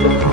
you